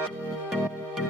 あっ!